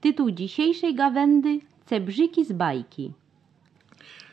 Tytuł dzisiejszej gawędy Cebrzyki z bajki.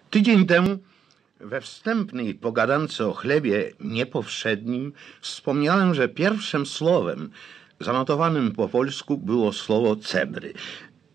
Tydzień temu we wstępnej pogadance o chlebie niepowszednim wspomniałem, że pierwszym słowem zanotowanym po polsku było słowo cebry.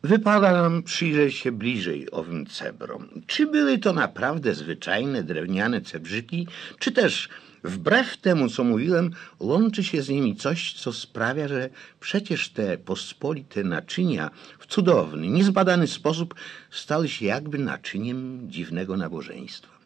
Wypada nam przyjrzeć się bliżej owym cebrom. Czy były to naprawdę zwyczajne drewniane cebrzyki, czy też wbrew temu, co mówiłem, łączy się z nimi coś, co sprawia, że przecież te pospolite naczynia w cudowny, niezbadany sposób stały się jakby naczyniem dziwnego nabożeństwa.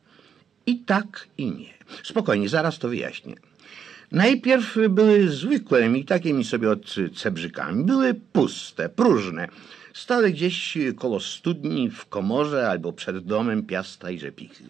I tak, i nie. Spokojnie, zaraz to wyjaśnię. Najpierw były zwykłymi, takimi sobie od cebrzykami. Były puste, próżne. Stały gdzieś koło studni, w komorze albo przed domem Piasta i Rzepichy.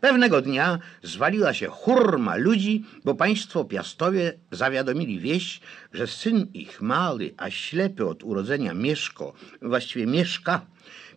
Pewnego dnia zwaliła się hurma ludzi, bo państwo Piastowie zawiadomili wieść, że syn ich mały, a ślepy od urodzenia Mieszko, właściwie Mieszka,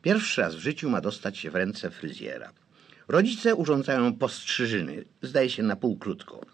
pierwszy raz w życiu ma dostać się w ręce fryzjera. Rodzice urządzają postrzyżyny, zdaje się na pół krótko.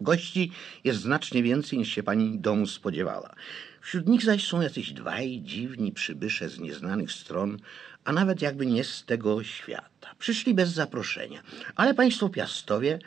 Gości jest znacznie więcej niż się pani domu spodziewała. Wśród nich zaś są jacyś dwaj dziwni przybysze z nieznanych stron, a nawet jakby nie z tego świata. Przyszli bez zaproszenia, ale państwo Piastowie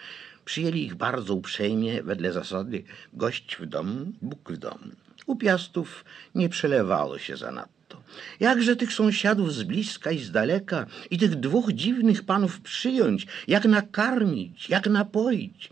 przyjęli ich bardzo uprzejmie wedle zasady gość w domu, Bóg w domu. U Piastów nie przelewało się zanadto. Jakże tych sąsiadów z bliska i z daleka i tych dwóch dziwnych panów przyjąć, jak nakarmić, jak napoić.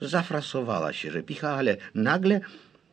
Zafrasowała się rzepicha, ale nagle,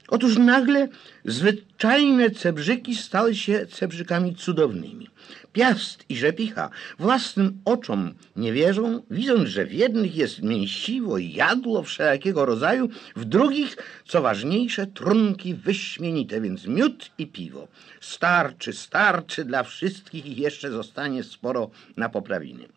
otóż nagle zwyczajne cebrzyki stały się cebrzykami cudownymi. Piast i rzepicha własnym oczom nie wierzą, widząc, że w jednych jest mięsiwo jadło wszelkiego rodzaju, w drugich, co ważniejsze, trunki wyśmienite, więc miód i piwo. Starczy, starczy dla wszystkich i jeszcze zostanie sporo na poprawiny.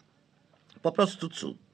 Po prostu cud.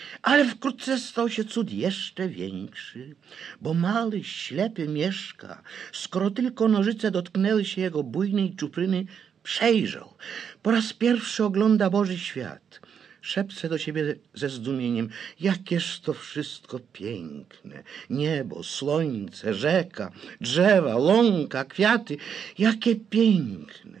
Ale wkrótce stał się cud jeszcze większy, bo mały, ślepy mieszka, skoro tylko nożyce dotknęły się jego bujnej czupryny, przejrzał. Po raz pierwszy ogląda Boży świat. Szepce do siebie ze zdumieniem, jakież to wszystko piękne. Niebo, słońce, rzeka, drzewa, łąka, kwiaty, jakie piękne.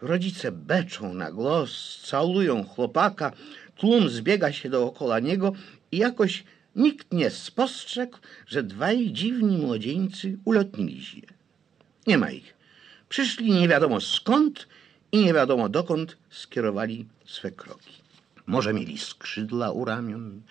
Rodzice beczą na głos, całują chłopaka, tłum zbiega się dookoła niego i jakoś nikt nie spostrzegł, że dwaj dziwni młodzieńcy ulotnili się. Nie ma ich. Przyszli nie wiadomo skąd i nie wiadomo dokąd skierowali swe kroki. Może mieli skrzydła u ramion,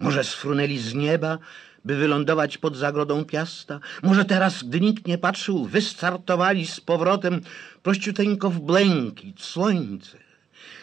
może sfrunęli z nieba, by wylądować pod zagrodą Piasta. Może teraz, gdy nikt nie patrzył, wystartowali z powrotem prościuteńko w błękit, słońce.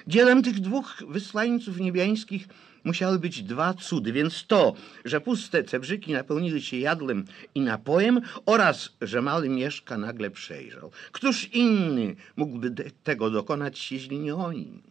Dzielem tych dwóch wysłańców niebiańskich musiały być dwa cudy, więc to, że puste cebrzyki napełniły się jadłem i napojem oraz, że mały Mieszka nagle przejrzał. Któż inny mógłby tego dokonać, jeśli nie oni?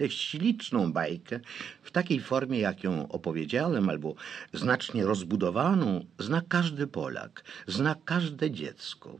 Tę śliczną bajkę w takiej formie, jak ją opowiedziałem, albo znacznie rozbudowaną, zna każdy Polak, zna każde dziecko.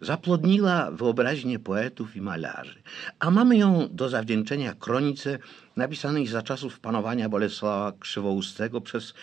Zaplodniła wyobraźnię poetów i malarzy, a mamy ją do zawdzięczenia kronice napisanej za czasów panowania Bolesława Krzywoustego przez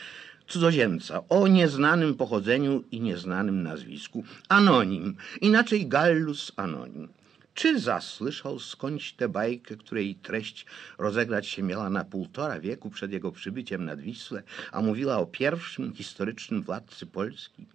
cudzoziemca o nieznanym pochodzeniu i nieznanym nazwisku. Anonim, inaczej Gallus Anonim. Czy zasłyszał skądś tę bajkę, której treść rozegrać się miała na półtora wieku przed jego przybyciem nad Wisłę, a mówiła o pierwszym historycznym władcy Polski?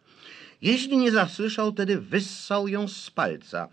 Jeśli nie zasłyszał, wtedy wyssał ją z palca,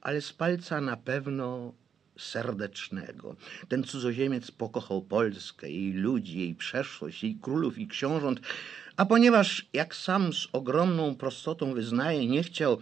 ale z palca na pewno serdecznego. Ten cudzoziemiec pokochał Polskę, jej ludzi, jej przeszłość, jej królów i książąt, a ponieważ, jak sam z ogromną prostotą wyznaje, nie chciał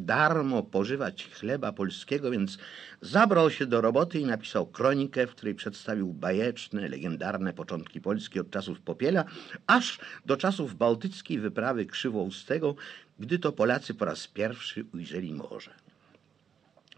darmo pożywać chleba polskiego, więc zabrał się do roboty i napisał kronikę, w której przedstawił bajeczne, legendarne początki Polski od czasów Popiela, aż do czasów bałtyckiej wyprawy Krzywoustego, gdy to Polacy po raz pierwszy ujrzeli morze.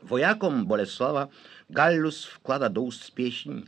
Wojakom Bolesława Gallus wkłada do ust pieśń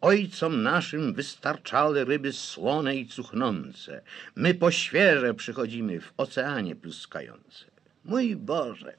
Ojcom naszym wystarczały ryby słone i cuchnące. My po świeże przychodzimy w oceanie pluskające. Mój Boże,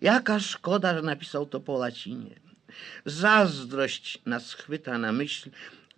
jaka szkoda, że napisał to po łacinie. Zazdrość nas chwyta na myśl,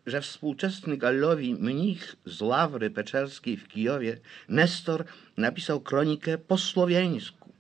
że współczesny Gallowi mnich z Ławry Peczerskiej w Kijowie, Nestor, napisał kronikę po słowiańsku.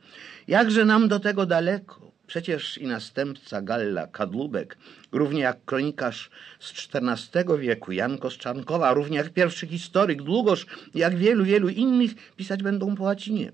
Jakże nam do tego daleko? Przecież i następca Galla Kadlubek, równie jak kronikarz z XIV wieku Jan Koszczankowa, równie jak pierwszy historyk Długosz, jak wielu, wielu innych, pisać będą po łacinie.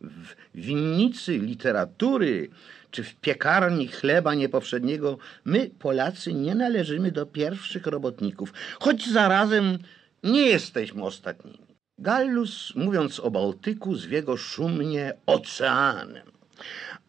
W winnicy literatury czy w piekarni chleba niepowszedniego my, Polacy, nie należymy do pierwszych robotników, choć zarazem nie jesteśmy ostatnimi. Gallus, mówiąc o Bałtyku, zwie szumnie oceanem.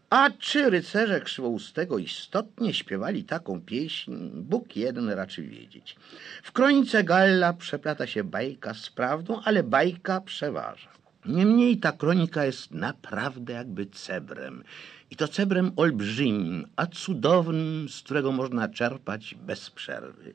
A czy rycerze Krzywoustego istotnie śpiewali taką pieśń, Bóg jeden raczy wiedzieć. W kronice Galla przeplata się bajka z prawdą, ale bajka przeważa. Niemniej ta kronika jest naprawdę jakby cebrem. I to cebrem olbrzymim, a cudownym, z którego można czerpać bez przerwy.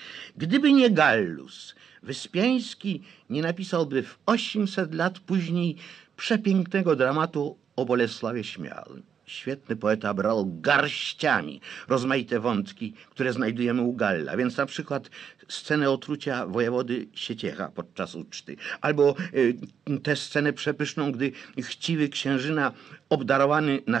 Gdyby nie Gallus, Wyspiański nie napisałby w 800 lat później przepięknego dramatu o Bolesławie Śmiałym. Świetny poeta brał garściami rozmaite wątki, które znajdujemy u Galla, więc na przykład scenę otrucia wojewody Sieciecha podczas uczty, albo y, tę scenę przepyszną, gdy chciwy księżyna obdarowany na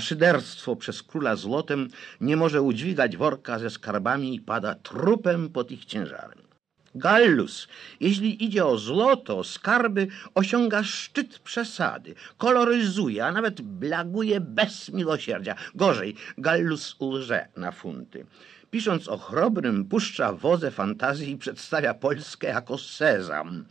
szyderstwo przez króla złotem nie może udźwigać worka ze skarbami i pada trupem pod ich ciężarem. Gallus, jeśli idzie o złoto, skarby, osiąga szczyt przesady, koloryzuje, a nawet blaguje bez miłosierdzia. Gorzej, Gallus lże na funty. Pisząc o chrobrym, puszcza wodze fantazji i przedstawia Polskę jako sezam.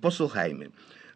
Posłuchajmy.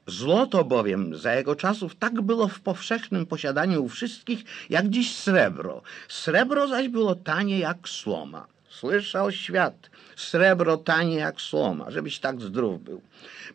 Złoto bowiem za jego czasów tak było w powszechnym posiadaniu u wszystkich, jak dziś srebro. Srebro zaś było tanie jak słoma. Słyszał świat, srebro tanie jak słoma, żebyś tak zdrów był.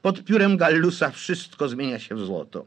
Pod piórem Gallusa wszystko zmienia się w złoto.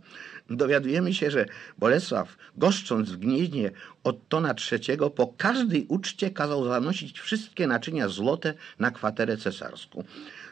Dowiadujemy się, że Bolesław, goszcząc w gnieźnie Ottona III, po każdej uczcie kazał zanosić wszystkie naczynia złote na kwaterę cesarską.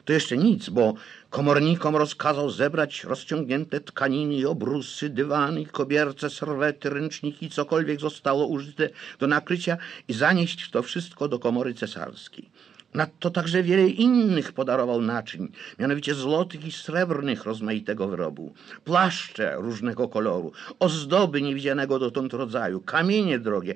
To jeszcze nic, bo komornikom rozkazał zebrać rozciągnięte tkaniny obrusy, dywany, kobierce, serwety, ręczniki, cokolwiek zostało użyte do nakrycia i zanieść to wszystko do komory cesarskiej. Nadto także wiele innych podarował naczyń, mianowicie złotych i srebrnych rozmaitego wyrobu, płaszcze różnego koloru, ozdoby niewidzianego dotąd rodzaju, kamienie drogie,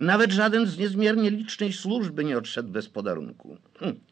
nawet żaden z niezmiernie licznej służby nie odszedł bez podarunku. Hm.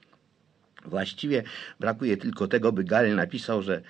Właściwie brakuje tylko tego, by Gall napisał, że,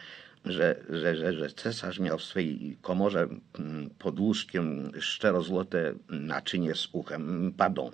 że, że, że, że cesarz miał w swojej komorze mm, pod łóżkiem szczerozłote naczynie z uchem. Pardon.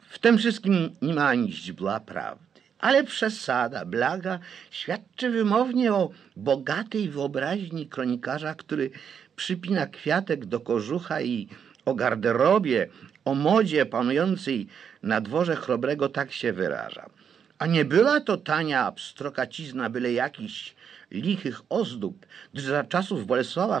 W tym wszystkim nie ma ani źdźbła prawdy. Ale przesada, blaga świadczy wymownie o bogatej wyobraźni kronikarza, który przypina kwiatek do kożucha i o garderobie, o modzie panującej na dworze chrobrego tak się wyraża. A nie była to tania pstrokacizna byle jakichś lichych ozdób, gdyż za czasów Bolesława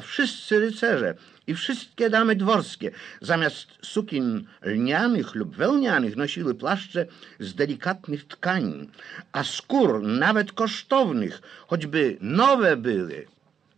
wszyscy rycerze i wszystkie damy dworskie zamiast sukin lnianych lub wełnianych nosiły płaszcze z delikatnych tkanin, a skór nawet kosztownych, choćby nowe były,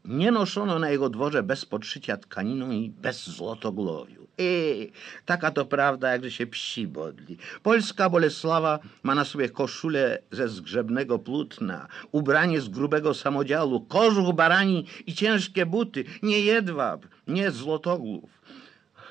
nie noszono na jego dworze bez podszycia tkaniną i bez złotogłowiu. I taka to prawda, jakże się psi bodli. Polska Bolesława ma na sobie koszulę ze zgrzebnego plutna, ubranie z grubego samodziału, kożuch barani i ciężkie buty, nie jedwab, nie złotogłów.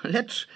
Lecz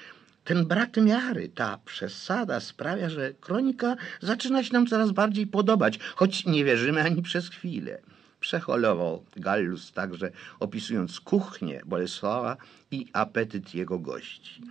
ten brak miary, ta przesada sprawia, że kronika zaczyna się nam coraz bardziej podobać, choć nie wierzymy ani przez chwilę przeholował Gallus także opisując kuchnię Bolesława i apetyt jego gości.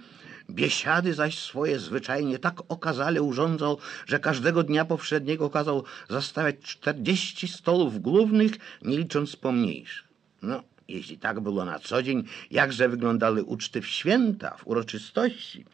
Biesiady zaś swoje zwyczajnie tak okazale urządzał, że każdego dnia powszedniego kazał zastawiać czterdzieści stolów głównych, nie licząc pomniejszych. No, jeśli tak było na co dzień, jakże wyglądały uczty w święta, w uroczystości.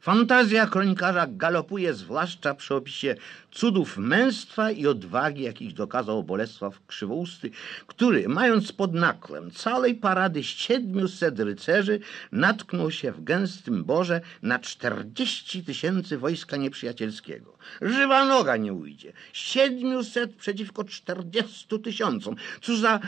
Fantazja kronikarza galopuje zwłaszcza przy opisie cudów męstwa i odwagi, jakich dokazał Bolesław Krzywousty, który, mając pod naklem całej parady siedmiuset rycerzy, natknął się w gęstym borze na czterdzieści tysięcy wojska nieprzyjacielskiego. Żywa noga nie ujdzie. Siedmiuset przeciwko czterdziestu tysiącom. Cóż za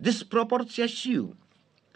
dysproporcja sił.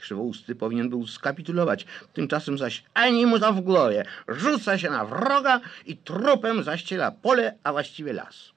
Krzywousty powinien był skapitulować. Tymczasem zaś ani mu to w głowie. Rzuca się na wroga i trupem zaściela pole, a właściwie las.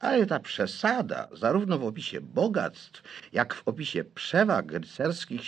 Ale ta przesada, zarówno w opisie bogactw, jak w opisie przewag rycerskich,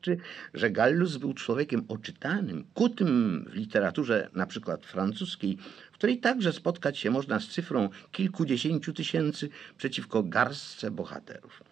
świadczy, że Gallus był człowiekiem oczytanym, kutym w literaturze na przykład francuskiej, w której także spotkać się można z cyfrą kilkudziesięciu tysięcy przeciwko garstce bohaterów.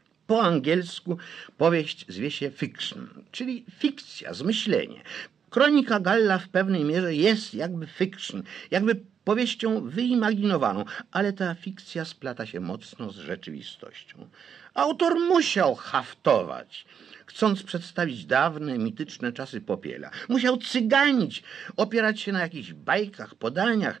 Po angielsku powieść zwie się fiction, czyli fikcja, zmyślenie. Kronika Galla w pewnej mierze jest jakby fiction, jakby powieścią wyimaginowaną, ale ta fikcja splata się mocno z rzeczywistością. Autor musiał haftować, chcąc przedstawić dawne, mityczne czasy popiela. Musiał cyganić, opierać się na jakichś bajkach, podaniach.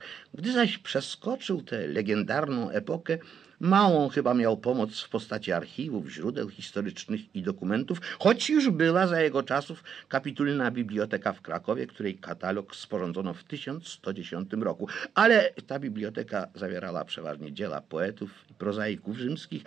Gdy zaś przeskoczył tę legendarną epokę, Małą chyba miał pomoc w postaci archiwów, źródeł historycznych i dokumentów, choć już była za jego czasów kapitulna biblioteka w Krakowie, której katalog sporządzono w 1110 roku. Ale ta biblioteka zawierała przeważnie dzieła poetów i prozaików rzymskich,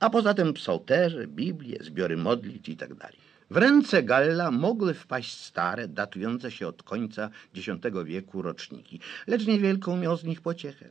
a poza tym psalterze, Biblię, zbiory modlitw itd. W ręce Galla mogły wpaść stare, datujące się od końca X wieku roczniki, lecz niewielką miał z nich pociechę.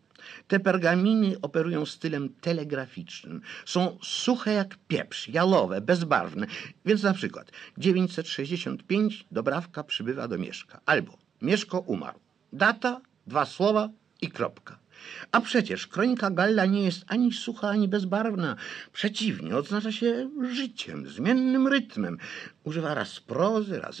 Te pergaminy operują stylem telegraficznym. Są suche jak pieprz, jalowe, bezbarwne. Więc na przykład 965 Dobrawka przybywa do Mieszka. Albo Mieszko umarł. Data, dwa słowa i kropka. A przecież kronika Galla nie jest ani sucha, ani bezbarwna. Przeciwnie, odznacza się życiem, zmiennym rytmem. Używa raz prozy, raz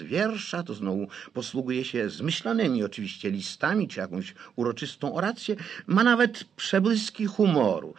wiersza, to znowu posługuje się zmyślanymi oczywiście listami czy jakąś uroczystą orację. Ma nawet przebłyski humoru.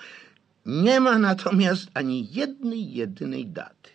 Nie ma natomiast ani jednej, jedynej daty.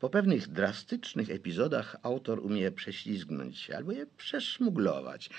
Po pewnych drastycznych epizodach autor umie prześlizgnąć się albo je przeszmuglować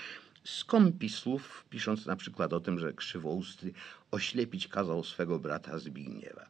skąpi słów, pisząc na przykład o tym, że krzywousty oślepić kazał swego brata Zbigniewa.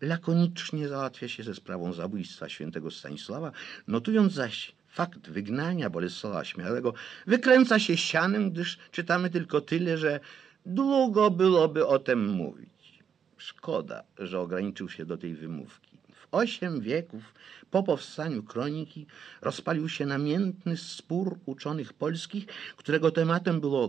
Lakonicznie załatwia się ze sprawą zabójstwa świętego Stanisława, notując zaś fakt wygnania Bolesława Śmiałego, wykręca się sianem, gdyż czytamy tylko tyle, że długo byłoby o tym mówić. Szkoda, że ograniczył się do tej wymówki. Osiem wieków po powstaniu kroniki rozpalił się namiętny spór uczonych polskich, którego tematem było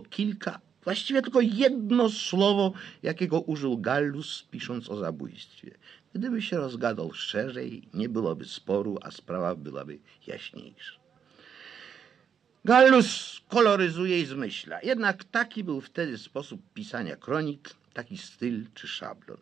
kilka, właściwie tylko jedno słowo, jakiego użył Gallus, pisząc o zabójstwie. Gdyby się rozgadał szerzej, nie byłoby sporu, a sprawa byłaby jaśniejsza. Gallus koloryzuje i zmyśla. Jednak taki był wtedy sposób pisania kronik, taki styl czy szablon.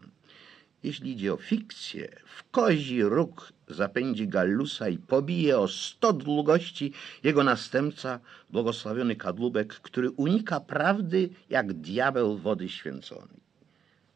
Jeśli idzie o fikcję, w kozi róg zapędzi Gallusa i pobije o sto długości jego następca, błogosławiony kadlubek, który unika prawdy jak diabeł wody święconej.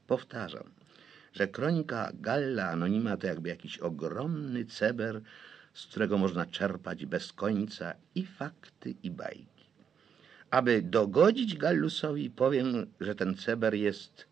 Powtarzam, że kronika Galla Anonima to jakby jakiś ogromny ceber, z którego można czerpać bez końca i fakty, i bajki. Aby dogodzić Gallusowi, powiem, że ten ceber jest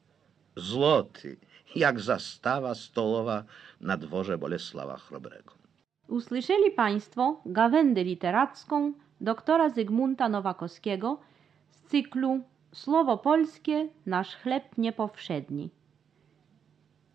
złoty, jak zastawa stołowa na dworze Bolesława Chrobrego. Usłyszeli Państwo gawędę literacką doktora Zygmunta Nowakowskiego z cyklu Słowo polskie, nasz chleb niepowszedni.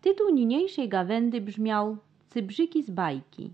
Tytuł niniejszej gawędy brzmiał Cybrzyki z bajki.